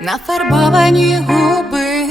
Нафарбовані губи,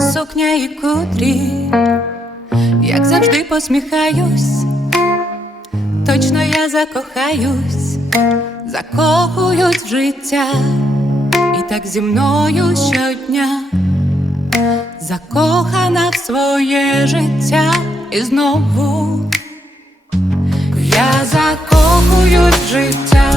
сукня і кудрі, як завжди посміхаюсь, точно я закохаюсь, закохуюсь в життя, і так зі мною щодня, закохана в своє життя. І знову я закохуюсь в життя,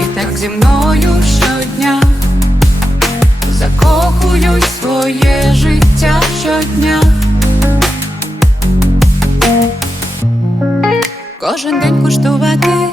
і так зі мною Кожен день куштувати,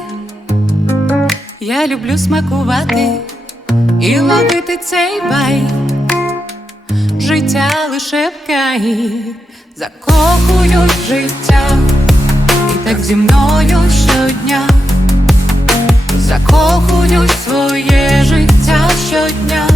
я люблю смакувати і ловити цей бай. Життя лише в кайф, закохуюсь в життя, і так зі мною щодня. Закохуюсь в своє життя щодня.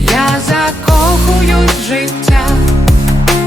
Я закохуюсь в життя,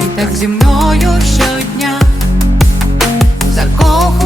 і так зі мною щодня.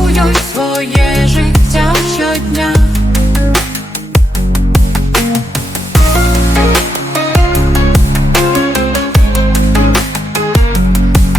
Закохуюсь своє життя щодня.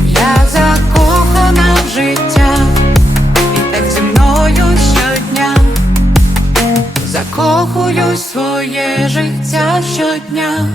Я закохана в життя, і так зі мною щодня. Закохуюсь в своє життя щодня.